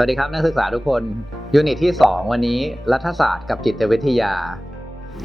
สวัสดีครับนักศึกษาทุกคน ยูนิตที่ 2 วันนี้รัฐศาสตร์กับจิตวิทยา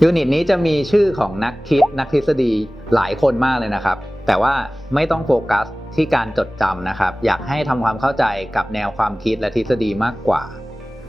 ยูนิตนี้จะมีชื่อของนักคิดนักทฤษฎีหลายคนมากเลยนะครับ แต่ว่าไม่ต้องโฟกัสที่การจดจำนะครับ อยากให้ทำความเข้าใจกับแนวความคิดและทฤษฎีมากกว่า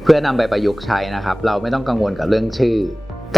เพื่อนำไปประยุกต์ใช้นะครับ เราไม่ต้องกังวลกับเรื่องชื่อ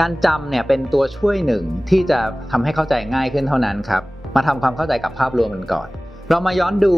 การจำเนี่ยเป็นตัวช่วยหนึ่งที่จะทำให้เข้าใจง่ายขึ้นเท่านั้นครับมาทำความเข้าใจกับภาพรวมกันก่อน เรามาย้อนดู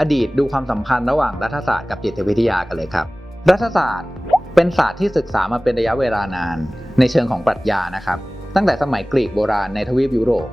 อดีตดูความสัมพันธ์ระหว่างรัฐศาสตร์กับจิตวิทยากันเลยครับ รัฐศาสตร์เป็นศาสตร์ที่ศึกษามาเป็นระยะเวลานาน ในเชิงของปรัชญานะครับ ตั้งแต่สมัยกรีกโบราณในทวีปยุโรป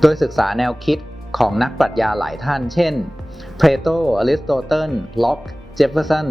โดยศึกษาแนวคิดของนักปรัชญาหลายท่าน เช่นเพลโตอริสโตเติลล็อกเจฟเฟอร์สัน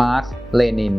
มาร์กเลนิน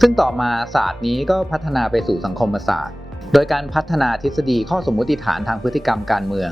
ซึ่งต่อมาศาสตร์นี้ก็พัฒนาไปสู่สังคมศาสตร์ โดยการพัฒนาทฤษฎีข้อสมมุติฐานทางพฤติกรรมการเมือง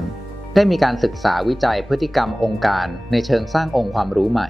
ได้มีการศึกษาวิจัยพฤติกรรมองค์การในเชิงสร้างองค์ความรู้ใหม่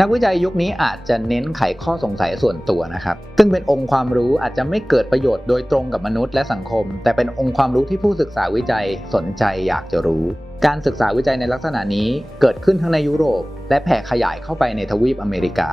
นักวิจัยยุคนี้อาจจะเน้นไขข้อสงสัยส่วนตัวนะครับ ซึ่งเป็นองค์ความรู้อาจจะไม่เกิดประโยชน์โดยตรงกับมนุษย์และสังคม แต่เป็นองค์ความรู้ที่ผู้ศึกษาวิจัยสนใจอยากจะรู้ การศึกษาวิจัยในลักษณะนี้เกิดขึ้นทั้งในยุโรป และแผ่ขยายเข้าไปในทวีปอเมริกา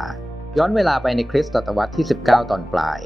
ย้อนเวลาไปในคริสตศตวรรษที่ 19 ตอนปลาย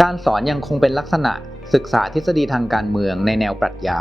การสอนยังคงเป็นลักษณะศึกษาทฤษฎีทางการเมืองในแนวปรัชญา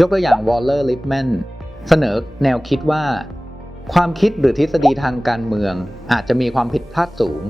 ยกตัวอย่างวอลเลอร์ลิปแมนเสนอแนวคิดว่า ความคิดหรือทฤษฎีทางการเมืองอาจจะมีความผิดพลาดสูง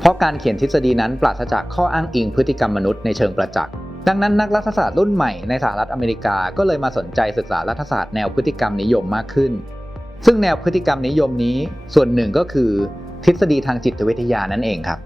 เพราะการเขียนทฤษฎีนั้นปราศจากข้ออ้างอิงพฤติกรรมมนุษย์ในเชิงประจักษ์ดังนั้นนักรัฐศาสตร์รุ่นใหม่ในสหรัฐอเมริกาก็เลยมาสนใจศึกษารัฐศาสตร์แนวพฤติกรรมนิยมมากขึ้น ซึ่งแนวพฤติกรรมนิยมนี้ส่วนหนึ่งก็คือ ทฤษฎีทางจิตวิทยานั่นเองครับ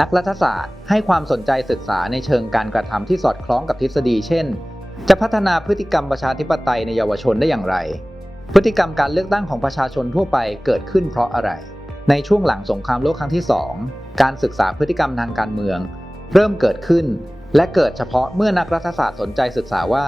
นักรัฐศาสตร์ให้ความสนใจศึกษาในเชิงการกระทำที่สอดคล้องกับทฤษฎี เช่น จะพัฒนาพฤติกรรมประชาธิปไตยในเยาวชนได้อย่างไร พฤติกรรมการเลือกตั้งของประชาชนทั่วไปเกิดขึ้นเพราะอะไร ในช่วงหลังสงครามโลกครั้งที่ 2 การศึกษาพฤติกรรมทางการเมือง เริ่มเกิดขึ้น และเกิดเฉพาะเมื่อนักรัฐศาสตร์สนใจศึกษาว่า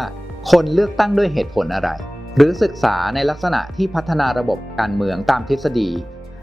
คนเลือกตั้งด้วยเหตุผลอะไร หรือศึกษาในลักษณะที่พัฒนาระบบการเมืองตามทฤษฎี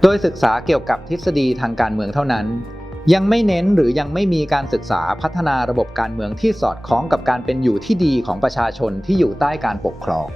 โดยศึกษาเกี่ยวกับทฤษฎีทางการเมืองเท่านั้น ยังไม่เน้นหรือยังไม่มีการศึกษาพัฒนาระบบการเมืองที่สอดคล้องกับการเป็นอยู่ที่ดีของประชาชนที่อยู่ใต้การปกครอง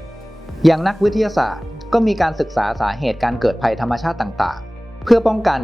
อย่างนักวิทยาศาสตร์ก็มีการศึกษาสาเหตุการเกิดภัยธรรมชาติต่างๆ เพื่อป้องกัน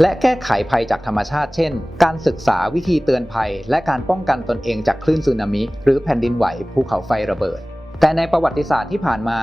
และแก้ไขภัยจากธรรมชาติ เช่น การศึกษาวิธีเตือนภัย และการป้องกันตนเองจากคลื่นสึนามิ หรือแผ่นดินไหวภูเขาไฟระเบิด แต่ในประวัติศาสตร์ที่ผ่านมา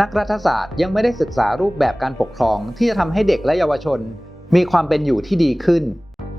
นักรัฐศาสตร์ยังไม่ได้ศึกษารูปแบบการปกครองที่จะทำให้เด็กและเยาวชน มีความเป็นอยู่ที่ดีขึ้น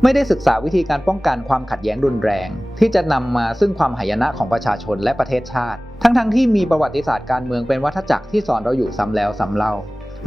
ไม่ได้ศึกษาวิธีการป้องกันความขัดแย้งรุนแรง ที่จะนำมาซึ่งความหายนะของประชาชนและประเทศชาติ ทั้งๆทที่มีประวัติศาสตร์การเมืองเป็นวัฏจักรที่สอนเราอยู่ซ้ำแล้วซ้ำเล่า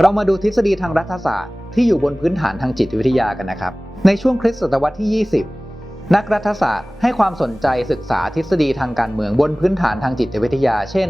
เรามาดูทฤษฎีทางรัฐศาสตร์ที่อยู่บนพื้นฐานทางจิตวิทยากันนะครับ ในช่วงคริสตศตวรรษที่ 20 นักรัฐศาสตร์ให้ความสนใจศึกษาทฤษฎีทางการเมืองบนพื้นฐานทางจิตวิทยา เช่น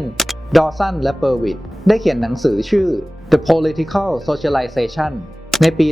ดอสันและเปอร์วิดได้เขียนหนังสือชื่อ The Political Socialization ในปี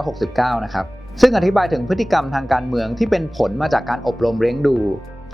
1969 นะครับ ซึ่งอธิบายถึงพฤติกรรมทางการเมืองที่เป็นผลมาจากการอบรมเลี้ยงดู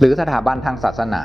หรือสถาบันทางศาสนา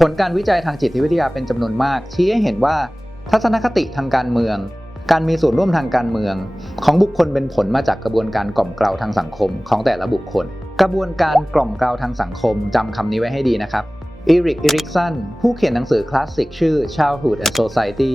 ผลการวิจัยทางจิตวิทยาเป็นจำนวนมาก ชี้ให้เห็นว่าทัศนคติทางการเมือง การมีส่วนร่วมทางการเมือง ของบุคคลเป็นผลมาจากกระบวนการกล่อมเกลาทางสังคมของแต่ละบุคคล กระบวนการกล่อมเกลาทางสังคมจำคำนี้ไว้ให้ดีนะครับอีริกอีริกสัน ผู้เขียนหนังสือคลาสสิกชื่อ Childhood and Society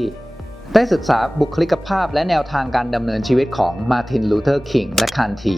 ได้ศึกษาบุคลิกภาพและแนวทางการดำเนินชีวิตของมาร์ตินลูเทอร์คิงและคานที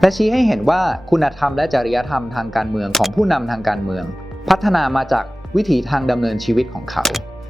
และชี้ให้เห็นว่าคุณธรรมและจริยธรรมทางการเมืองของผู้นำทางการเมือง พัฒนามาจากวิถีทางดำเนินชีวิตของเขา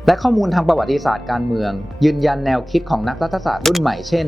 และข้อมูลทางประวัติศาสตร์การเมือง ยืนยันแนวคิดของนักรัฐศาสตร์รุ่นใหม่ เช่น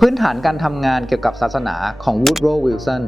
พื้นฐานการทำงานเกี่ยวกับศาสนาของวูดโรว์วิลสัน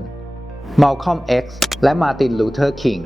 มัลคอมเอ็กซ์และมาร์ตินลูเทอร์คิง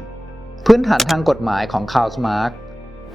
พื้นฐานทางกฎหมายของคาร์ลสมาร์ก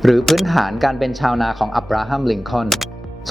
หรือพื้นฐานการเป็นชาวนาของอับราฮัมลิงคอล์น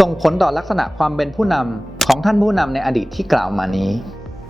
ส่งผลต่อลักษณะความเป็นผู้นำของท่านผู้นำในอดีตที่กล่าวมานี้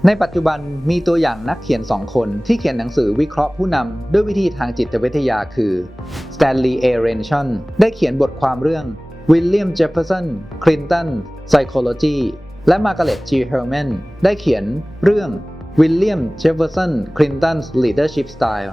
ในปัจจุบันมีตัวอย่างนักเขียนสองคนที่เขียนหนังสือวิเคราะห์ผู้นำด้วยวิธีทางจิตวิทยาคือ Stanley A. Renshon ได้เขียนบทความเรื่อง William Jefferson Clinton Psychology และ Margaret G. Herman ได้เขียนเรื่อง William Jefferson Clinton's Leadership Style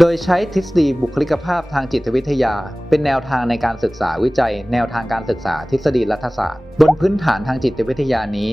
โดยใช้ทฤษฎีบุคลิกภาพทางจิตวิทยา เป็นแนวทางในการศึกษาวิจัย แนวทางการศึกษาทฤษฎีรัฐศาสตร์ บนพื้นฐานทางจิตวิทยานี้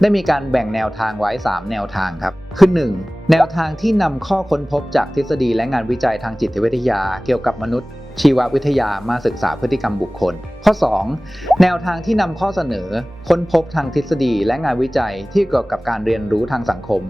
ได้มีการแบ่งแนวทางไว้ 3 แนวทางครับคือ 1. แนวทางที่นำข้อค้นพบจากทฤษฎีและงานวิจัยทางจิตวิทยา เกี่ยวกับมนุษย์ ชีววิทยามาศึกษาพฤติกรรมบุคคล ข้อ 2 แนวทางที่นำข้อเสนอ ค้นพบทางทฤษฎีและงานวิจัยที่เกี่ยวกับการเรียนรู้ทางสังคม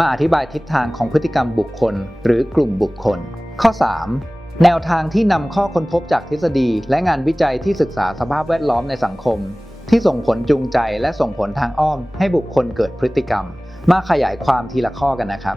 มาอธิบายทิศทางของพฤติกรรมบุคคล หรือกลุ่มบุคคล ข้อ 3 แนวทางที่นำข้อค้นพบจากทฤษฎี และงานวิจัยที่ศึกษาสภาพแวดล้อมในสังคม ที่ส่งผลจูงใจและส่งผลทางอ้อม ให้บุคคลเกิดพฤติกรรม มาขยายความทีละข้อกันนะครับ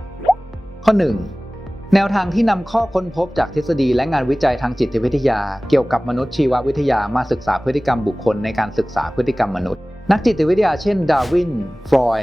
ข้อ 1 แนวทางที่นำข้อค้นพบจากทฤษฎีและงานวิจัยทางจิตวิทยา เกี่ยวกับมนุษย์ชีววิทยามาศึกษาพฤติกรรมบุคคลในการศึกษาพฤติกรรมมนุษย์ นักจิตวิทยาเช่น ดาร์วิน ฟรอย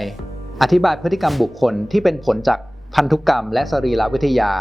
อธิบายพฤติกรรมบุคคลที่เป็นผลจากพันธุกรรม และสรีรวิทยา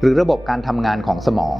หรือระบบการทำงานของสมอง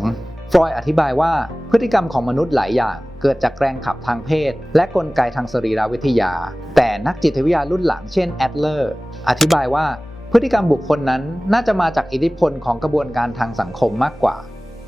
ฟรอยอธิบายว่าพฤติกรรมของมนุษย์หลายอย่าง เกิดจากแรงขับทางเพศ และกลไกทางสรีรวิทยา แต่นักจิตวิทยารุ่นหลังเช่นแอดเลอร์อธิบายว่าพฤติกรรมบุคคลนั้นน่าจะมาจากอิทธิพลของกระบวนการทางสังคมมากกว่า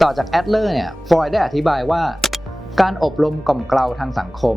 ต่อจากแอดเลอร์เนี่ยฟรอยได้อธิบายว่า การอบรมกล่อมเกลาทางสังคม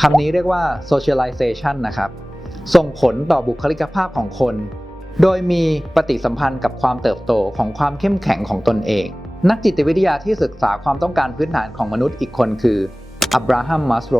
คำนี้เรียกว่า socialization นะครับ ส่งผลต่อบุคลิกภาพของคน โดยมีปฏิสัมพันธ์กับความเติบโตของความเข้มแข็งของตนเอง นักจิตวิทยาที่ศึกษาความต้องการพื้นฐานของมนุษย์อีกคนคืออับราฮัม มัสโร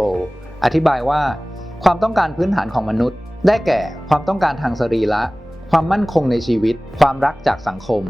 อธิบายว่า ความต้องการพื้นฐานของมนุษย์ ได้แก่ความต้องการทางสรีระ ความมั่นคงในชีวิต ความรักจากสังคม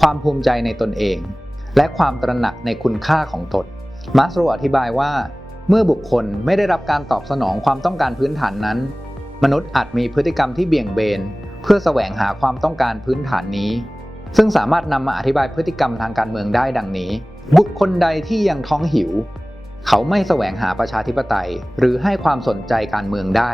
ความภูมิใจในตนเอง และความตระหนักในคุณค่าของตน มัสโรอธิบายว่า เมื่อบุคคลไม่ได้รับการตอบสนองความต้องการพื้นฐานนั้น มนุษย์อาจมีพฤติกรรมที่เบี่ยงเบน เพื่อแสวงหาความต้องการพื้นฐานนี้ ซึ่งสามารถนำมาอธิบายพฤติกรรมทางการเมืองได้ดังนี้ บุคคลใดที่ยังท้องหิว เขาไม่แสวงหาประชาธิปไตย หรือให้ความสนใจการเมืองได้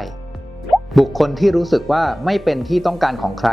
บุคคลที่รู้สึกว่าไม่เป็นที่ต้องการของใคร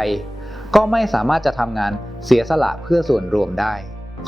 ก็ไม่สามารถจะทำงานเสียสละเพื่อส่วนรวมได้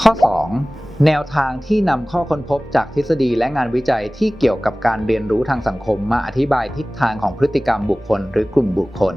ข้อ 2 แนวทางที่นำข้อค้นพบจากทฤษฎีและงานวิจัยที่เกี่ยวกับการเรียนรู้ทางสังคมมาอธิบายทิศทางของพฤติกรรมบุคคล หรือกลุ่มบุคคล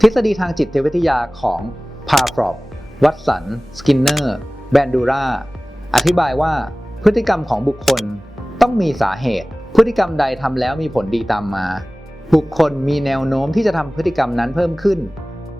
ทฤษฎีทางจิตวิทยาของพาฟรอปวัตสัน สกินเนอร์ แบนดูราอธิบายว่าพฤติกรรมของบุคคลต้องมีสาเหตุ พฤติกรรมใดทำแล้วมีผลดีตามมา บุคคลมีแนวโน้มที่จะทำพฤติกรรมนั้นเพิ่มขึ้น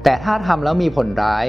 แต่ถ้าทำแล้วมีผลร้าย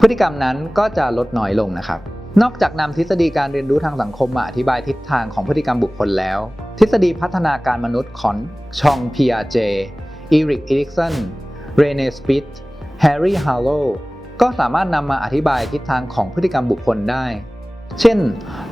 พฤติกรรมนั้นก็จะลดน้อยลงนะครับ นอกจากนำทฤษฎีการเรียนรู้ทางสังคมมาอธิบายทิศทางของพฤติกรรมบุคคลแล้ว ทฤษฎีพัฒนาการมนุษย์ของชองพีอาเจอีริกอีริกสันเรเนสปิตแฮร์รี่ฮาร์โลก็สามารถนำมาอธิบายทิศทางของพฤติกรรมบุคคลได้ เช่น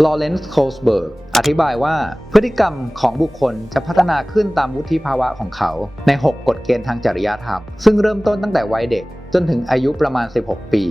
ลอเรนซ์โคลสเบิร์ก อธิบายว่าพฤติกรรมของบุคคลจะพัฒนาขึ้นตามวุฒิภาวะของเขา ใน 6 กฎเกณฑ์ทางจริยธรรม ซึ่งเริ่มต้นตั้งแต่วัยเด็กจนถึงอายุประมาณ 16 ปี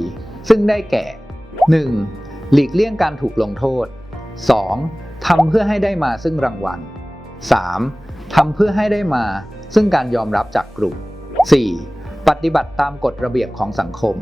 ซึ่งได้แก่ 1. หลีกเลี่ยงการถูกลงโทษ 2. ทำเพื่อให้ได้มาซึ่งรางวัล 3. ทำเพื่อให้ได้มาซึ่งการยอมรับจากกลุ่ม 4. ปฏิบัติตามกฎระเบียบของสังคม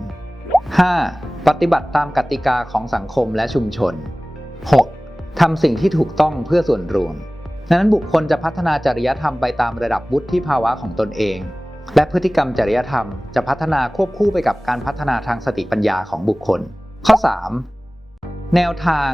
5. ปฏิบัติตามกติกาของสังคมและชุมชน 6. ทำสิ่งที่ถูกต้องเพื่อส่วนรวมดังนั้นบุคคลจะพัฒนาจริยธรรมไปตามระดับวุฒิภาวะของตนเอง และพฤติกรรมจริยธรรมจะพัฒนาควบคู่ไปกับการพัฒนาทางสติปัญญาของบุคคล ข้อ 3. แนวทาง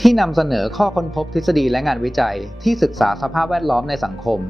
ที่นำเสนอข้อค้นพบทฤษฎีและงานวิจัย ที่ศึกษาสภาพแวดล้อมในสังคม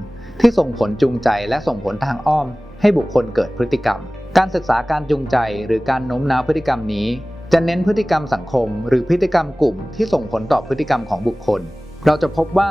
ที่ส่งผลจูงใจและส่งผลทางอ้อม ให้บุคคลเกิดพฤติกรรม การศึกษาการจูงใจหรือการโน้มน้าวพฤติกรรมนี้ จะเน้นพฤติกรรมสังคม หรือพฤติกรรมกลุ่ม ที่ส่งผลต่อพฤติกรรมของบุคคล เราจะพบว่า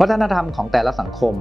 วัฒนธรรมของแต่ละสังคม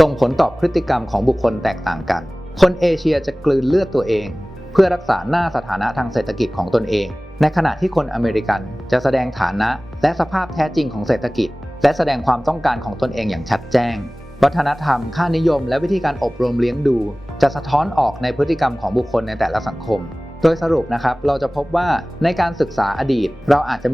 ส่งผลต่อพฤติกรรมของบุคคลแตกต่างกัน คนเอเชียจะกลืนเลือดตัวเอง เพื่อรักษาหน้าสถานะทางเศรษฐกิจของตนเอง ในขณะที่คนอเมริกันจะแสดงฐานะ และสภาพแท้จริงของเศรษฐกิจ และแสดงความต้องการของตนเองอย่างชัดแจ้ง วัฒนธรรม ค่านิยม และวิธีการอบรมเลี้ยงดู จะสะท้อนออกในพฤติกรรมของบุคคลในแต่ละสังคม โดยสรุปนะครับ เราจะพบว่าในการศึกษาอดีต เราอาจจะ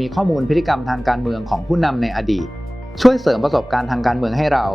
มีข้อมูลพฤติกรรมทางการเมืองของผู้นำในอดีต ช่วยเสริมประสบการณ์ทางการเมืองให้เรา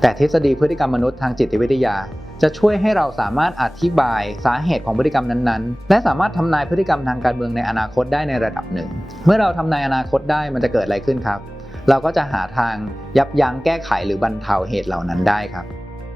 แต่ทฤษฎีพฤติกรรมมนุษย์ทางจิตวิทยา จะช่วยให้เราสามารถอธิบายสาเหตุของพฤติกรรมนั้นๆ และสามารถทำนายพฤติกรรมทางการเมืองในอนาคตได้ในระดับหนึ่ง เมื่อเราทำนายอนาคตได้มันจะเกิดอะไรขึ้นครับ เราก็จะหาทางยับยั้งแก้ไขหรือบรรเทาเหตุเหล่านั้นได้ครับ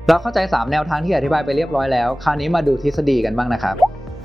เราเข้าใจ 3 แนวทางที่อธิบายไปเรียบร้อยแล้ว คราวนี้มาดูทฤษฎีกันบ้างนะครับ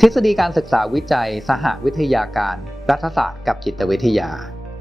ทฤษฎีการศึกษาวิจัย สหวิทยาการ รัฐศาสตร์กับจิตวิทยา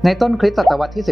ในต้นคริสตศตวรรษที่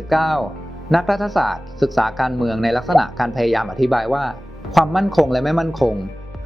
19 นักรัฐศาสตร์ ศึกษาการเมืองในลักษณะการพยายามอธิบายว่า ความมั่นคงและไม่มั่นคง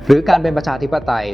หรือการเป็นประชาธิปไตย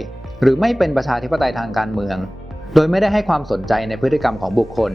หรือไม่เป็นประชาธิปไตยทางการเมือง โดยไม่ได้ให้ความสนใจในพฤติกรรมของบุคคล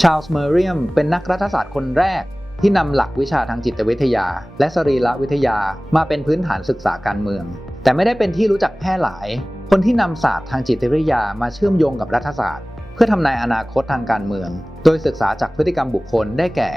ชาลส์เมอริยมเป็นนักรัฐศาสตร์คนแรกที่นำหลักวิชาทางจิตวิทยา และสรีรวิทยามาเป็นพื้นฐานศึกษาการเมือง แต่ไม่ได้เป็นที่รู้จักแพร่หลาย คนที่นำศาสตร์ทางจิตวิทยามาเชื่อมโยงกับรัฐศาสตร์ เพื่อทำนายอนาคตทางการเมือง โดยศึกษาจากพฤติกรรมบุคคลได้แก่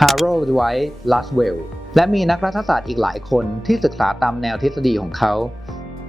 Harold Dwight Laswell และมีนักรัฐศาสตร์อีกหลายคนที่ศึกษาตามแนวทฤษฎีของเขา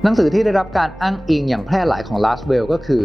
หนังสือที่ได้รับการอ้างอิงอย่างแพร่หลายของ Laswell ก็คือ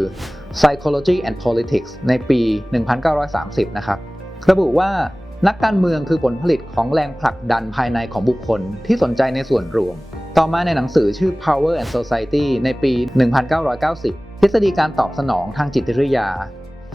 Psychology and Politics ในปี 1930 นะครับ ระบุว่านักการเมืองคือผลผลิตของแรงผลักดันภายในของบุคคลที่สนใจในส่วนรวม ต่อมาในหนังสือชื่อ Power and Society ในปี 1990 ทฤษฎีการตอบสนองทางจิตวิทยา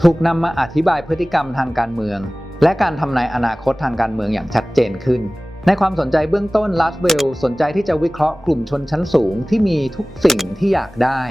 ถูกนำมาอธิบายพฤติกรรมทางการเมือง และการทำนายอนาคตทางการเมืองอย่างชัดเจนขึ้น ในความสนใจเบื้องต้นลัสเวลสนใจที่จะวิเคราะห์กลุ่มชนชั้นสูงที่มีทุกสิ่งที่อยากได้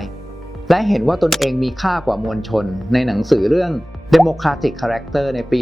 และเห็นว่าตนเองมีค่ากว่ามวลชน ในหนังสือเรื่อง Democratic Character ในปี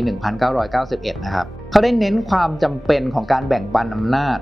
1991 นะครับ เขาได้เน้นความจำเป็นของการแบ่งปันอำนาจ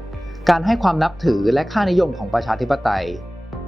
การให้ความนับถือและค่านิยมของประชาธิปไตย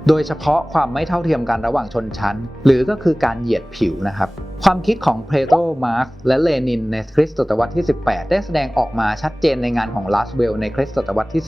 โดยเฉพาะความไม่เท่าเทียมกันระหว่างชนชั้น หรือก็คือการเหยียดผิวนะครับความคิดของเพโตรมาร์กและเลนินในคริสตศตวรรษที่ 18 ได้แสดงออกมาชัดเจนในงานของลัสเวลในคริสตศตวรรษที่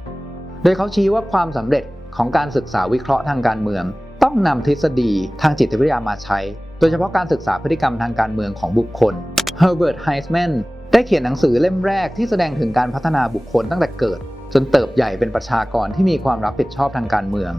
19 โดยเขาชี้ว่าความสำเร็จของการศึกษาวิเคราะห์ทางการเมือง ต้องนำทฤษฎีทางจิตวิทยามาใช้ โดยเฉพาะการศึกษาพฤติกรรมทางการเมืองของบุคคล Herbert Heisman ได้เขียนหนังสือเล่มแรกที่แสดงถึงการพัฒนาบุคคลตั้งแต่เกิด จนเติบใหญ่เป็นประชากรที่มีความรับผิดชอบทางการเมือง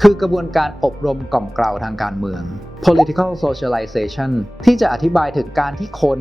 คือกระบวนการอบรมกล่อมเกลาทางการเมือง political socialization ที่จะอธิบายถึงการที่คน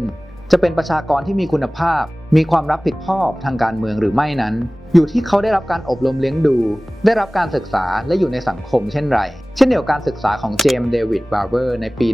จะเป็นประชากรที่มีคุณภาพ มีความรับผิดชอบทางการเมืองหรือไม่นั้น อยู่ที่เขาได้รับการอบรมเลี้ยงดู ได้รับการศึกษาและอยู่ในสังคมเช่นไร เช่นเดียวกับการศึกษาของเจมส์เดวิดบาร์เบอร์ในปี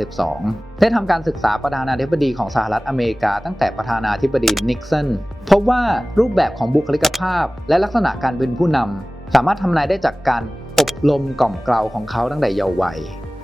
1972 ได้ทำการศึกษาประธานาธิบดีของสหรัฐอเมริกา ตั้งแต่ประธานาธิบดีนิกสันพบว่ารูปแบบของบุคลิกภาพ และลักษณะการเป็นผู้นำสามารถทำนายได้จากการ อบรมกล่อมเกลาของเขาตั้งแต่เยาว์วัย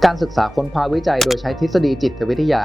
การศึกษาค้นคว้าวิจัยโดยใช้ทฤษฎีจิตวิทยา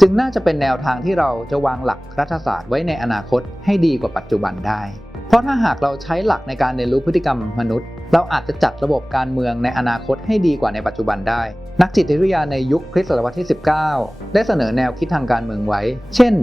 จึงน่าจะเป็นแนวทางที่เราจะวางหลักรัฐศาสตร์ไว้ในอนาคตให้ดีกว่าปัจจุบันได้ เพราะถ้าหากเราใช้หลักในการเรียนรู้พฤติกรรมมนุษย์ เราอาจจะจัดระบบการเมืองในอนาคตให้ดีกว่าในปัจจุบันได้ นักจิตวิทยาในยุคคริสตศตวรรษที่ 19 ได้เสนอแนวคิดทางการเมืองไว้ เช่น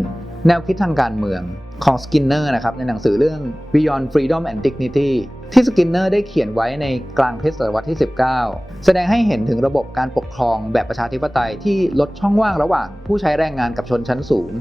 แนวคิดทางการเมือง ของสกินเนอร์นะครับในหนังสือเรื่อง Beyond Freedom and Dignity ที่สกินเนอร์ได้เขียนไว้ในกลางคริสตศตวรรษที่ 19 แสดงให้เห็นถึงระบบการปกครองแบบประชาธิปไตยที่ลดช่องว่างระหว่างผู้ใช้แรงงานกับชนชั้นสูง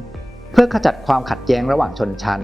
เพื่อขจัดความขัดแย้งระหว่างชนชั้น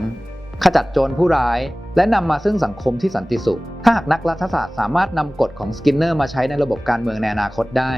ขจัดโจรผู้ร้าย และนำมาซึ่งสังคมที่สันติสุข ถ้าหากนักรัฐศาสตร์สามารถนำกฎของสกินเนอร์มาใช้ในระบบการเมืองในอนาคตได้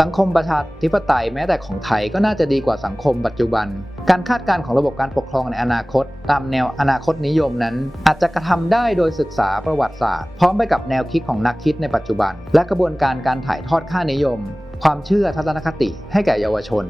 สังคมประชาธิปไตยแม้แต่ของไทยก็น่าจะดีกว่าสังคมปัจจุบัน การคาดการณ์ของระบบการปกครองในอนาคต ตามแนวอนาคตนิยมนั้น อาจจะกระทำได้โดยศึกษาประวัติศาสตร์ พร้อมไปกับแนวคิดของนักคิดในปัจจุบัน และกระบวนการการถ่ายทอดค่านิยม ความเชื่อทัศนคติให้แก่เยาวชน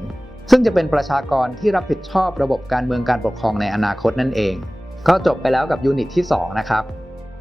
ซึ่งจะเป็นประชากรที่รับผิดชอบระบบการเมืองการปกครองในอนาคตนั่นเอง ก็จบไปแล้วกับยูนิตที่ 2 นะครับ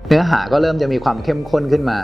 เนื้อหาก็เริ่มจะมีความเข้มข้นขึ้นมา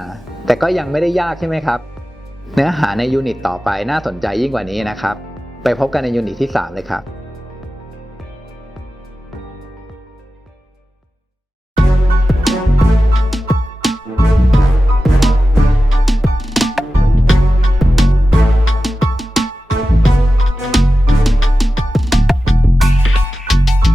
แต่ก็ยังไม่ได้ยากใช่ไหมครับ เนื้อหาในยูนิตต่อไปน่าสนใจยิ่งกว่านี้นะครับ ไปพบกันในยูนิตที่ 3 เลยครับ